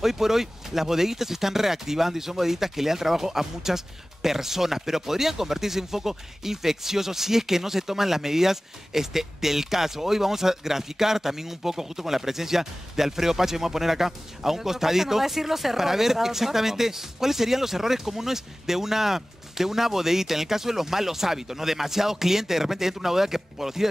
hoy por hoy las bodeguitas se están reactivando y son bodeguitas que le dan trabajo a muchas personas, pero podrían convertirse en un foco infeccioso si es que no se toman las medidas este, del caso. Hoy vamos a graficar también un poco justo con la presencia de Alfredo Pache, vamos a poner acá a un Doctor costadito nos va a decir los errores, para ver exactamente cuáles serían los errores comunes de una de una bodeguita, en el caso de los malos hábitos, ¿no? Demasiados clientes de repente dentro de una bodega que podría,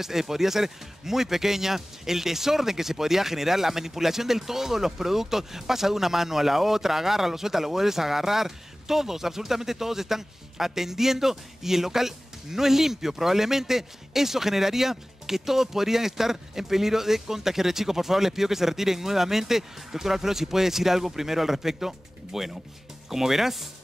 eh, podría ser muy pequeña, el desorden que se podría generar, la manipulación de todos los productos, pasa de una mano a la otra, agarra, lo suelta, lo vuelves a agarrar, todos, absolutamente todos están atendiendo y el local no es limpio, probablemente eso generaría que todos podrían estar en peligro de contagiar. Chicos, por favor, les pido que se retiren nuevamente. Doctor Alfredo, si puede decir algo primero al respecto. Bueno, como verás,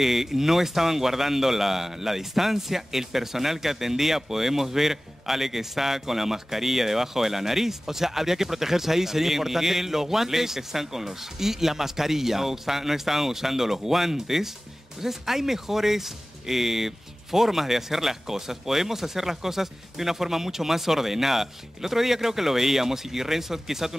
eh, no estaban guardando la, la distancia. El personal que atendía, podemos ver, Ale, que está con la mascarilla debajo de la nariz. O sea, habría que protegerse ahí, sería importante Miguel, los guantes que están con los... y la mascarilla. No, no estaban usando los guantes. Entonces, hay mejores eh, formas de hacer las cosas. Podemos hacer las cosas de una forma mucho más ordenada. El otro día creo que lo veíamos y Renzo, quizá tú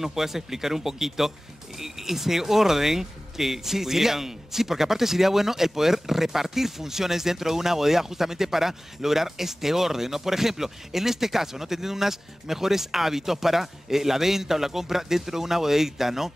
nos puedas explicar un poquito eh, ese orden que Sí, pudieran... sería- sí, porque aparte sería bueno el poder repartir funciones dentro de una bodega justamente para lograr este orden, ¿no? Por ejemplo, en este caso, ¿no? Teniendo unos mejores hábitos para eh, la venta o la compra dentro de una bodeguita, ¿no?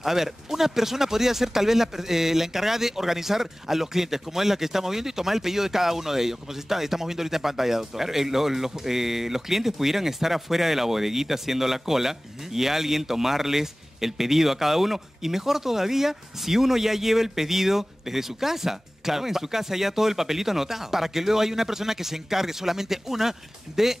A ver, una persona podría ser tal vez la, eh, la encargada de organizar a los clientes, como es la que estamos viendo, y tomar el pedido de cada uno de ellos, como se está, estamos viendo ahorita en pantalla, doctor. Claro, eh, lo- lo- eh, los clientes pudieran estar afuera de la bodeguita haciendo la cola y alguien tomarles el pedido a cada uno. Y mejor todavía si uno ya lleva el pedido desde su casa. Claro, ¿no? En su casa ya todo el papelito anotado. para que luego haya una persona que se encargue, solamente una, de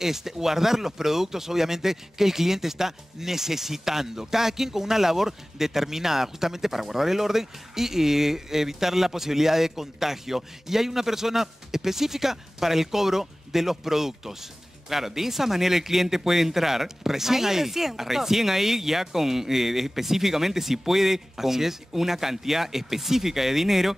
este, guardar los productos, obviamente, que el cliente está necesitando. Cada quien con una labor determinada, justamente para guardar el orden y, y evitar la posibilidad de contagio. Y hay una persona específica para el cobro de los productos. Claro, de esa manera el cliente puede entrar Recién ahí. Ahí recién, ahí ya con eh, específicamente si puede con una cantidad específica de dinero,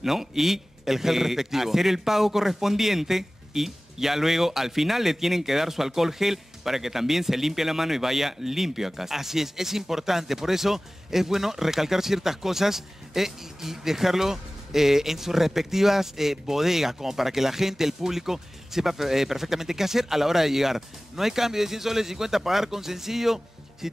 ¿no? Y eh, El gel respectivo. hacer el pago correspondiente y ya luego al final le tienen que dar su alcohol gel para que también se limpie la mano y vaya limpio a casa. Así es, es importante. Por eso es bueno recalcar ciertas cosas eh, y, y dejarlo eh, en sus respectivas eh, bodegas, como para que la gente, el público, sepa eh, perfectamente qué hacer a la hora de llegar. No hay cambio de 100 soles 50, pagar con sencillo. Si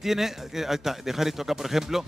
tiene, ahí está, dejar esto acá, por ejemplo.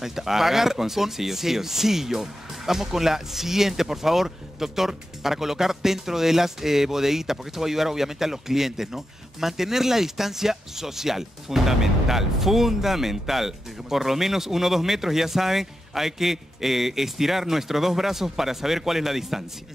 Ahí está, Pagar con sencillo, sí. sencillo. Vamos con la siguiente, por favor, doctor, para colocar dentro de las eh, bodeguitas, porque esto va a ayudar obviamente a los clientes, ¿no? Mantener la distancia social. Fundamental, fundamental. Por lo menos uno o dos metros, ya saben, hay que eh, estirar nuestros dos brazos para saber cuál es la distancia.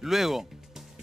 Luego,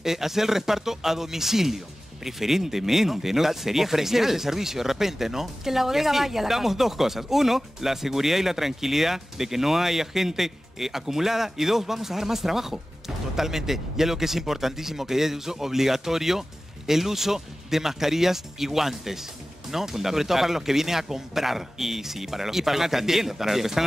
eh, hacer el reparto a domicilio. Preferentemente, ¿no? Tal- Sería ofrecer genial. ese servicio de repente, ¿no? Que la bodega así, vaya a la damos casa. dos cosas. Uno, la seguridad y la tranquilidad de que no haya gente eh, acumulada. Y dos, vamos a dar más trabajo. Totalmente. Y algo que es importantísimo, que es de uso obligatorio, el uso de mascarillas y guantes, ¿no? Sobre todo para los que vienen a comprar. Y sí, para los Y que para están los que atendiendo, atienden para los que están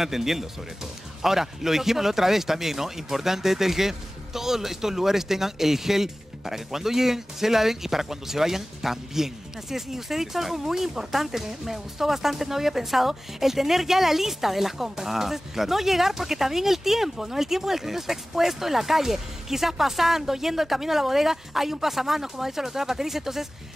atendiendo sobre todo. Ahora, lo dijimos la otra vez también, ¿no? Importante, Etel, que todos estos lugares tengan el gel para que cuando lleguen se laven y para cuando se vayan también. Así es, y usted ha dicho algo muy importante, me, me gustó bastante, no había pensado, el tener ya la lista de las compras. Ah, Entonces, claro. no llegar porque también el tiempo, ¿no? El tiempo en el que uno está expuesto en la calle, quizás pasando, yendo el camino a la bodega, hay un pasamanos, como ha dicho la doctora Patricia, entonces,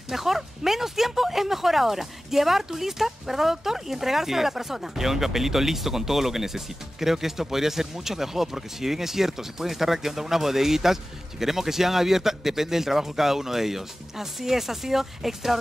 mejor, menos tiempo es mejor ahora. Llevar tu lista, ¿verdad, doctor? Y entregárselo a la persona. Lleva un papelito listo con todo lo que necesita. Creo que esto podría ser mucho mejor, porque si bien es cierto, se pueden estar reactivando algunas bodeguitas, si queremos que sigan abiertas, depende del trabajo de cada uno de ellos. Así es, ha sido extraordinario.